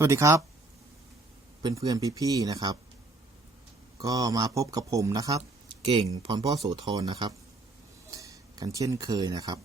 สวัสดีครับ เพื่อนเพื่อนพี่พี่ๆนะครับ ก็มาพบกับผมนะครับ เก่งพรพ่อโสธรนะครับ กันเช่นเคยนะครับ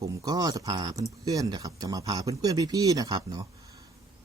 ผมก็จะพาเพื่อนๆนะครับ จะมาพาเพื่อนเพื่อนพี่พี่ๆนะครับเนาะ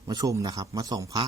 มาชมนะครับ มาส่องพระ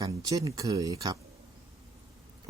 กันเช่นเคยครับ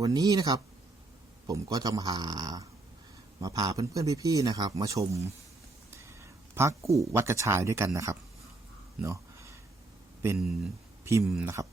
วันนี้นะครับ ผมก็จะมาพามาพาเพื่อนเพื่อนพี่พี่ๆนะครับ มาชมพระกุวัดกระชายด้วยกันนะครับ เนาะ เป็นพิมพ์นะครับ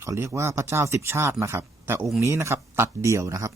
เขาเรียกว่าพระเจ้าสิบชาตินะครับ แต่องค์นี้นะครับ ตัดเดี่ยวนะครับ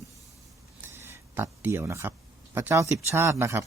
ตัดเดี่ยวนะครับ พระเจ้าสิบชาตินะครับ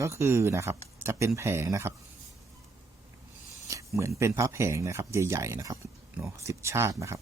ก็คือนะครับ จะเป็นแผงนะครับ เหมือนเป็นพระแผงนะครับ ใหญ่ๆนะครับเนาะสิบชาตินะครับ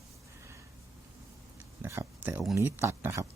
นะครับ แต่องค์นี้ตัดนะครับ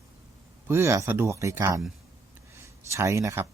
เพื่อสะดวกในการใช้นะครับ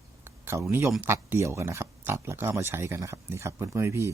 เขานิยมตัดเดี่ยวกันนะครับ ตัดแล้วก็มาใช้กันนะครับนี่ครับเพื่อนๆพี่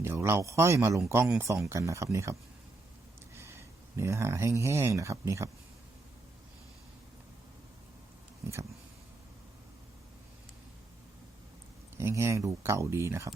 เดี๋ยวเราค่อยมาลงกล้องส่องกันนะครับนี่ครับ เนื้อหาแห้งๆนะครับนี่ครับนี่ครับ แห้งๆดูเก่าดีนะครับ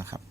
นะครับ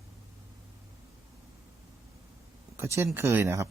ก็เช่นเคยนะครับ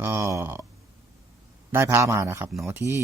ก็ได้พามานะครับเนาะที่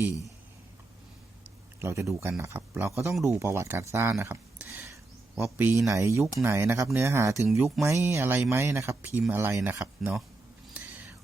เราจะดูกันนะครับ เราก็ต้องดูประวัติการสร้างนะครับ ว่าปีไหนยุคไหนนะครับ เนื้อหาถึงยุคไหมอะไรไหมนะครับ พิมพ์อะไรนะครับเนาะ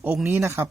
องค์นี้นะครับ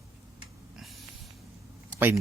เป็น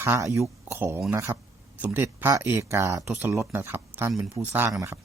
พระยุคของนะครับ สมเด็จพระเอกาทศรถนะครับ ท่านเป็นผู้สร้างนะครับ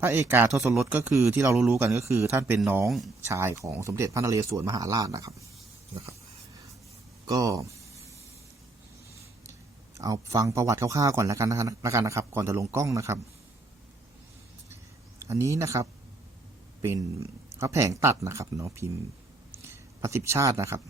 พระเอกาทศรถก็คือที่เรารู้ๆกันก็คือ ท่านเป็นน้องชายของสมเด็จพระนเรศวรมหาราชนะครับนะครับ ก็ เอาฟังประวัติคร่าวๆก่อนแล้วกันนะครับแล้วกันนะครับ ก่อนจะลงกล้องนะครับ อันนี้นะครับเป็นพระแผงตัดนะครับเนาะพิมพ์พระสิบชาตินะครับ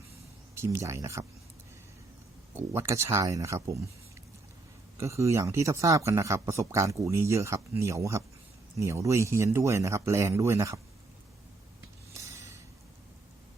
พิมพ์ใหญ่นะครับกูวัดกระชายนะครับ ผม ก็คืออย่างที่ทราบกันนะครับ ประสบการณ์กูนี้เยอะครับ เหนียวครับ เหนียวด้วยเฮียนด้วยนะครับ แรงด้วยนะครับ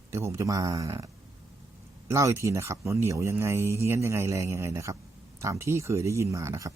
เดี๋ยวผมจะมาเล่าอีกทีนะครับเนาะเหนียวยังไงเฮียนยังไงแรงยังไงนะครับ ตามที่เคยได้ยินมานะครับ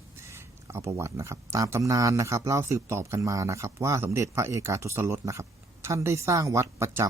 เอาประวัตินะครับ ตามตำนานนะครับเล่าสืบตอบกันมานะครับ ว่าสมเด็จพระเอกาทศรถนะครับ ท่านได้สร้างวัดประจ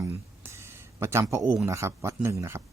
ำประจำพระองค์นะครับ วัดหนึ่งนะครับ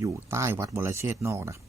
อยู่ใต้วัดบรเชษนอกนะครับ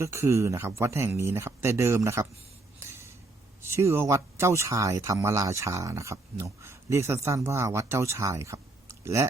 ก็คือนะครับวัดแห่งนี้นะครับ แต่เดิมนะครับ ชื่อว่าวัดเจ้าชายธรรมราชานะครับเนาะเรียกสั้น ๆ ว่าวัดเจ้าชายครับ และ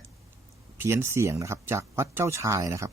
เพี้ยนเสียงนะครับ จากวัดเจ้าชายนะครับ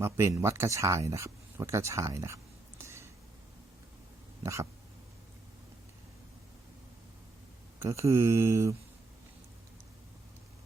มาเป็นวัดกระชายนะครับ วัดกระชายนะครับนะครับ ก็คือ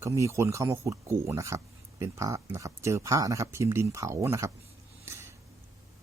ก็มีคนเข้ามาขุดกู่นะครับ เป็นพระนะครับ เจอพระนะครับ พิมพ์ดินเผานะครับ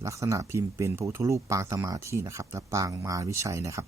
ลักษณะพิมพ์เป็นพระพุทธรูปปางสมาธินะครับและปางมารวิชัยนะครับ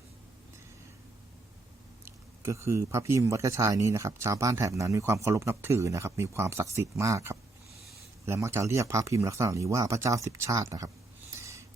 ก็คือพระพิมพ์วัดกระชายนี้นะครับ ชาวบ้านแถบนั้นมีความเคารพนับถือนะครับ มีความศักดิ์สิทธิ์มากครับ และมักจะเรียกพระพิมพ์ลักษณะนี้ว่าพระเจ้าสิบชาตินะครับ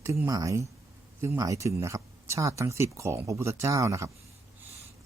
ซึ่งหมายซึ่งหมายถึงนะครับ ชาติทั้งสิบของพระพุทธเจ้านะครับ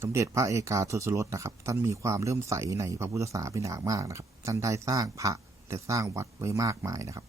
สมเด็จพระเอกาทศรถนะครับ ท่านมีความเลื่มใสในพระพุทธศาสนามากนะครับ ท่านได้สร้างพระแต่สร้างวัดไว้มากมายนะครับ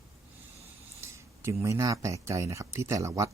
จึงไม่น่าแปลกใจนะครับ ที่แต่ละวัด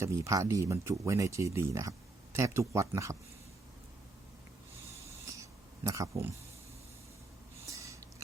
จะมีพระดีบรรจุไว้ในเจดีย์นะครับ แทบทุกวัดนะครับนะครับผม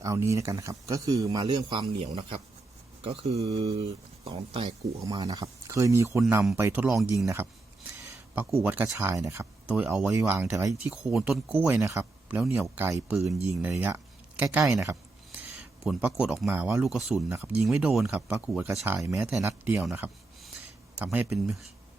เอานี้นะกันนะครับ ก็คือมาเรื่องความเหนียวนะครับ ก็คือตอนแตกกุออกมานะครับ เคยมีคนนำไปทดลองยิงนะครับปลากุวัดกระชายนะครับ โดยเอาไว้วางแต่ไว้ที่โคนต้นกล้วยนะครับ แล้วเหนี่ยวไกปืนยิงในระยะใกล้ๆนะครับ ผลปรากฏออกมาว่าลูกกระสุนนะครับ ยิงไม่โดนครับปลากุวัดกระชายแม้แต่นัดเดียวนะครับทำให้เป็น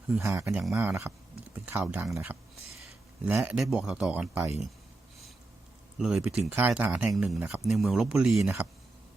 ฮือฮากันอย่างมากนะครับ เป็นข่าวดังนะครับ และได้บอกต่อๆกันไป เลยไปถึงค่ายทหารแห่งหนึ่งนะครับ ในเมืองลบบุรีนะครับ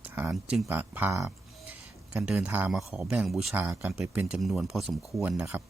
ทหารจึงพากันเดินทางมาขอแบ่งบูชากันไปเป็นจำนวนพอสมควรนะครับ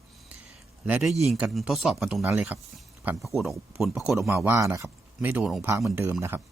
และได้ยิงกันทดสอบกันตรงนั้นเลยครับผลปรากฏออกผลปรากฏออกมาว่านะครับ ไม่โดนองค์พระเหมือนเดิมนะครับ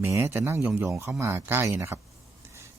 แม้จะนั่งยองๆเข้ามาใกล้นะครับ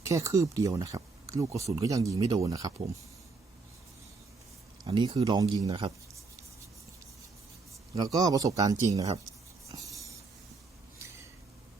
แค่คืบเดียวนะครับ ลูกกระสุนก็ยังยิงไม่โดนนะครับ ผม อันนี้คือลองยิงนะครับ แล้วก็ประสบการณ์จริงนะครับ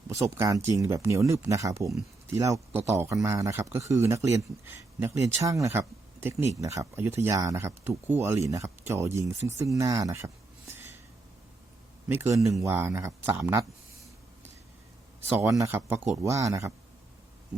ประสบการณ์จริงแบบเหนียวหนึบนะครับผมที่เล่าต่อๆกันมานะครับ ก็คือนักเรียนนักเรียนช่างนะครับ เทคนิคนะครับอยุธยานะครับ ถูกคู่อรินะครับจ่อยิงซึ่งซึ่งหน้านะครับ ไม่เกินหนึ่งวานะครับสามนัด ซ้อนนะครับ ปรากฏว่านะครับ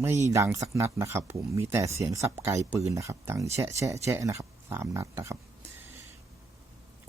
ไม่ดังสักนัดนะครับ ผมมีแต่เสียงสับไกปืนนะครับดังแชะแชะแชะนะครับสามนัดนะครับ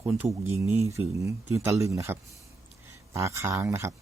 คนถูกยิงนี่ถึงยืนตะลึงนะครับ ตาค้างนะครับ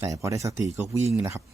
แต่พอได้สติก็วิ่งนะครับ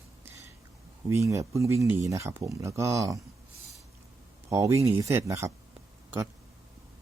วิ่งแบบเพิ่งวิ่งหนีนะครับผมแล้วก็ พอวิ่งหนีเสร็จนะครับ ก็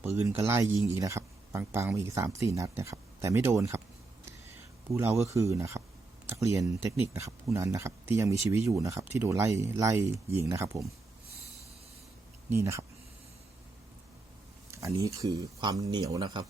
ปืนก็ไล่ยิงอีกนะครับ ปังๆมาอีกสามสี่นัดนะครับ แต่ไม่โดนครับ ผู้เราก็คือนะครับนักเรียนเทคนิคนะครับ ผู้นั้นนะครับ ที่ยังมีชีวิตอยู่นะครับ ที่โดนไล่ไล่ยิงนะครับ ผม นี่นะครับ อันนี้คือความเหนียวนะครับ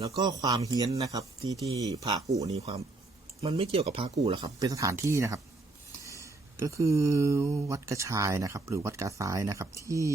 แล้วก็ความเฮี้ยนนะครับ ที่ที่ผากูนี่ความ มันไม่เกี่ยวกับผากูหรอกครับ เป็นสถานที่นะครับ ก็คือวัดกระชายนะครับ หรือวัดกระซ้ายนะครับ ที่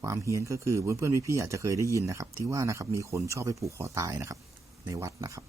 ความเฮี้ยนก็คือเพื่อนๆพี่ๆอาจจะเคยได้ยินนะครับ ที่ว่านะครับ มีคนชอบไปผูกคอตายนะครับ ในวัดนะครับ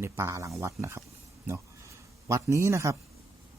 ในป่าหลังวัดนะครับเนาะวัดนี้นะครับ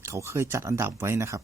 เขาเคยจัดอันดับไว้นะครับ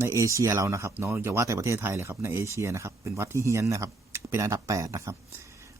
ในเอเชียเรานะครับเนาะอย่าว่าแต่ประเทศไทยเลยครับในเอเชียนะครับ เป็นวัดที่เฮี้ยนนะครับ เป็นอันดับแปดนะครับ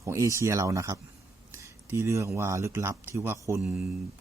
ของเอเชียเรานะครับ ที่เรื่องว่าลึกลับที่ว่าคน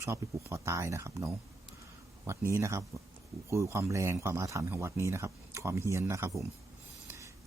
ชอบไปผูกคอตายนะครับเนาะวัดนี้นะครับคือความแรงความอาถรรพ์ของวัดนี้นะครับ ความเฮี้ยนนะครับ ผม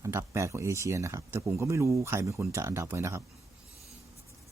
อันดับแปดของเอเชียนะครับ แต่ผมก็ไม่รู้ใครเป็นคนจัดอันดับไว้นะครับ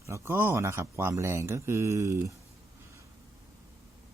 แล้วก็นะครับ ความแรงก็คือ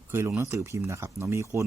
เคยลงหนังสือพิมพ์นะครับเนาะมีคน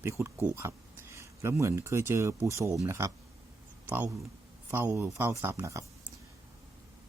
ไปขุดกุครับ แล้วเหมือนเคยเจอปูโสมนะครับ เฝ้าเฝ้าเฝ้าทรัพย์นะครับ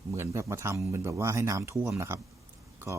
เหมือนแบบมาทำเป็นแบบว่าให้น้ำท่วมนะครับ ก็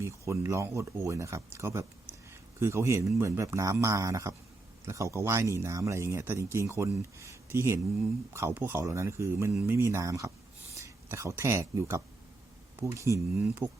มีคนร้องโอดโอยนะครับ ก็แบบคือเขาเห็นมันเหมือนแบบน้ำมานะครับ แล้วเขาก็ว่ายหนีน้ำอะไรอย่างเงี้ยแต่จริง ๆ คนที่เห็นเขาพวกเขาเหล่านั้นคือ มันไม่มีน้ำครับ แต่เขาแทกอยู่กับพวกหินพวก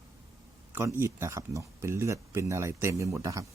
ก้อนอิฐนะครับเนาะเป็นเลือดเป็นอะไรเต็มไปหมดนะครับ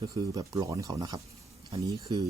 ก็คือแบบร้อนเขานะครับ อันนี้คือ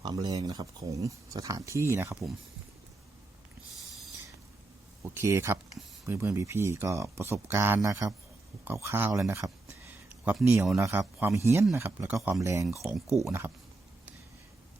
ความแรงนะครับของสถานที่นะครับผม โอเคครับ เพื่อนเพื่อนๆพี่ๆก็ประสบการณ์นะครับคร่าวๆเลยนะครับ ความเหนียวนะครับ ความเฮี้ยนนะครับ แล้วก็ความแรงของกุนะครับ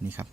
นี่ครับ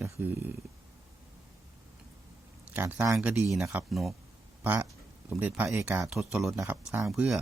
ก็คือ การสร้างก็ดีนะครับเนอะพระสมเด็จพระเอกาทศรถนะครับ สร้างเพื่อ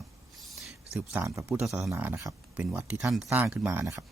สืบสานพระพุทธศาสนานะครับ เป็นวัดที่ท่านสร้างขึ้นมานะครับ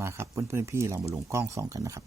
มาครับเพื่อนๆพี่เรามาลงกล้องส่องกันนะครับ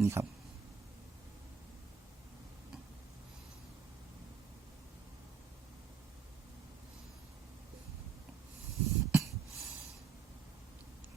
นี่ครับ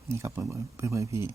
นี่ครับเพื่อนเพื่อนพี่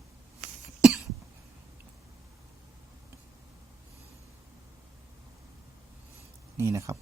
นี่นะครับ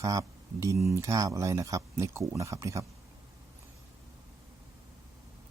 คาบดินคาบอะไรนะครับ ในกุนะครับนี่ครับ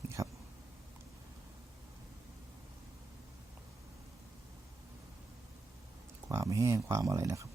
นี่ครับ ความแห้งความอะไรนะครับ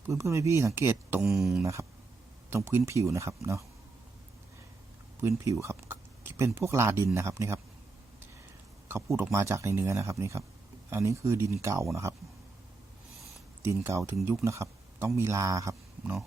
เพื่อนเพื่อนพี่สังเกตตรงนะครับ ตรงพื้นผิวนะครับเนาะพื้นผิวครับที่เป็นพวกลาดินนะครับนี่ครับเขาพูดออกมาจากในเนื้อนะครับนี่ครับ อันนี้คือดินเก่านะครับ ดินเก่าถึงยุคนะครับ ต้องมีลาครับเนาะ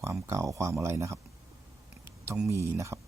ความเก่าความอะไรนะครับ ต้องมีนะครับ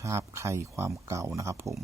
คราบไข่ความเก่านะครับผม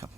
ครับ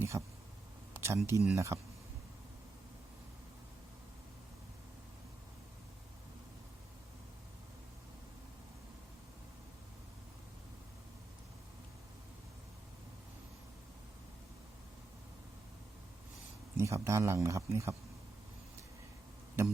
นี่ครับ ชั้นดินนะครับ นี่ครับด้านหลังนะครับ นี่ครับ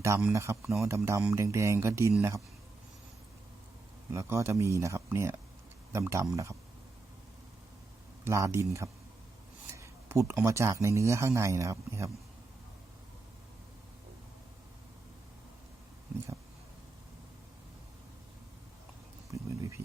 ดำๆนะครับเนาะดำๆแดงๆก็ดินนะครับ แล้วก็จะมีนะครับเนี่ยดำๆนะครับ ลาดินครับผุดออกมาจากในเนื้อข้างในนะครับนี่ครับนี่ครับเป็นเป็นวิพี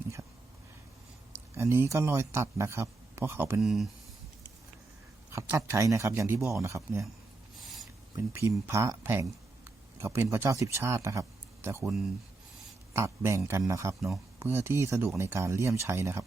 นี่ครับ อันนี้ก็รอยตัดนะครับ เพราะเขาเป็นคัดตัดใช้นะครับ อย่างที่บอกนะครับ เนี่ย เป็นพิมพ์พระแผงเขาเป็นพระเจ้าสิบชาตินะครับ แต่คุณตัดแบ่งกันนะครับเนาะเพื่อที่สะดวกในการเลี่ยมใช้นะครับ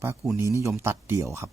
พระกูนี้นิยมตัดเดี่ยวครับ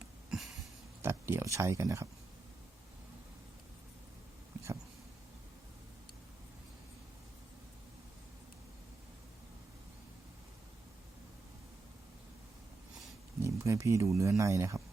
ตัดเดี่ยวใช้กันนะครับนะครับ นี่ เพื่อนพี่ดูเนื้อในนะครับ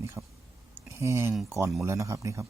นี่ครับ แห้งก่อนหมดแล้วนะครับนี่ครับ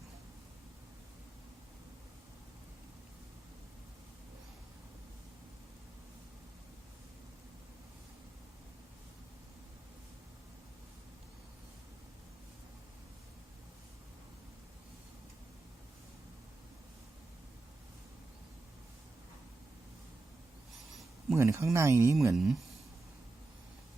เหมือนข้างในนี้เหมือน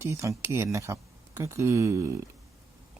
ที่สังเกตนะครับ ก็คือ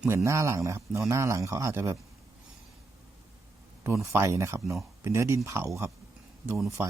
เหมือนหน้าหลังนะครับเนาะหน้าหลังเขาอาจจะแบบโดนไฟนะครับเนาะเป็นเนื้อดินเผาครับ โดนไฟ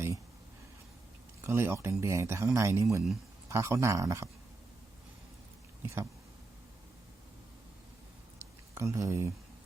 ก็เลยออกแดงๆ แต่ข้างในนี่เหมือนผ้าเขาหนานะครับ นี่ครับ ก็เลย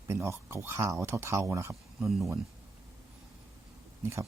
เป็นออกขาวๆเทาๆนะครับนวลๆนี่ครับ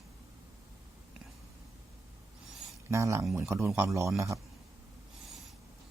หน้าหลังเหมือนเขาโดนความร้อนนะครับ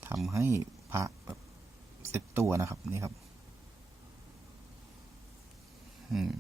ทำให้พระแบบเซ็ตตัวนะครับนี่ครับ อืม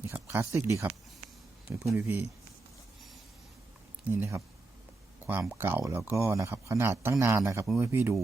นี่ครับคลาสสิกดีครับเพื่อนเพื่อนพี่ๆนี่นะครับ ความเก่าแล้วก็นะครับ ขนาดตั้งนานนะครับเพื่อนเพื่อนพี่ดู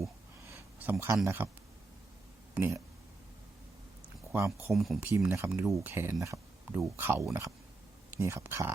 สำคัญนะครับ เนี่ย ความคมของพิมพ์นะครับ ดูแขนนะครับ ดูเข่านะครับ นี่ครับขา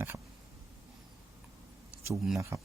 นะครับ ซูมนะครับ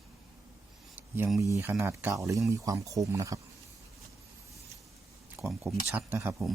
ยังมีขนาดเก่าและยังมีความคมนะครับ ความคมชัดนะครับผม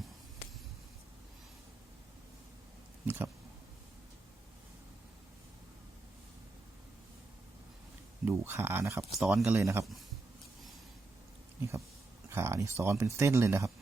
นี่ครับ ดูขานะครับ ซ้อนกันเลยนะครับ นี่ครับ ขานี่ซ้อนเป็นเส้นเลยนะครับ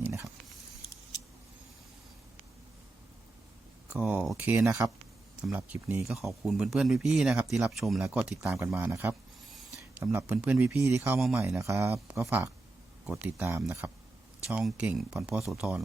นี่นะครับ ก็โอเคนะครับสำหรับคลิปนี้ก็ขอบคุณเพื่อนๆพี่ๆนะครับ ที่รับชมและกดติดตามกันมานะครับสำหรับเพื่อนๆพี่ๆที่เข้ามาใหม่นะครับ ก็ฝากกดติดตามนะครับ ช่องเก่งพรพ่อโสธร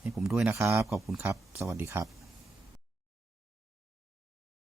ให้ผมด้วยนะครับ ขอบคุณครับ สวัสดีครับ